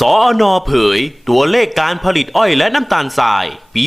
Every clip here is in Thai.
สอนอเผย ตัวเลขการผลิตอ้อยและน้ำตาลทราย ปี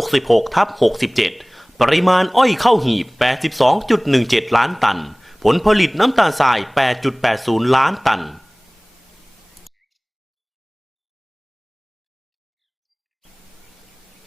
2566ทับ67 ปริมาณอ้อยเข้าหีบ 82.17 ล้านตัน ผลผลิตน้ำตาลทราย 8.80 ล้านตัน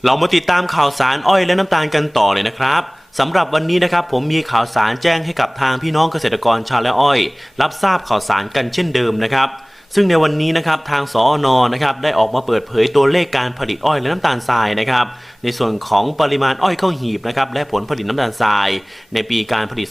เรามาติดตามข่าวสารอ้อยและน้ำตาลกันต่อเลยนะครับสำหรับวันนี้นะครับผมมีข่าวสารแจ้งให้กับทางพี่น้องเกษตรกรชาวและอ้อย รับทราบข่าวสารกันเช่นเดิมนะครับ ซึ่งในวันนี้นะครับทางสอนอนะครับได้ออกมาเปิดเผยตัวเลขการผลิตอ้อยและน้ำตาลทรายนะครับในส่วนของปริมาณอ้อยเข้าหีบนะครับและผลผลิตน้ำตาลทราย ในปีการผลิต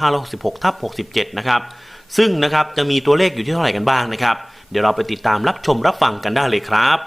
2566ทับ67 นะครับซึ่งนะครับจะมีตัวเลขอยู่ที่เท่าไหร่กันบ้างนะครับ เดี๋ยวเราไปติดตามรับชมรับฟังกันได้เลยครับ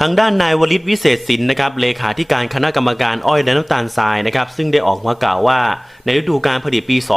ทางด้านนายวลิตวิเศษสินนะครับเลขาธิการคณะกรรมการอ้อยและน้ำตาลทรายนะครับซึ่งได้ออกมากล่าวว่าในฤดูการผลิตปี 2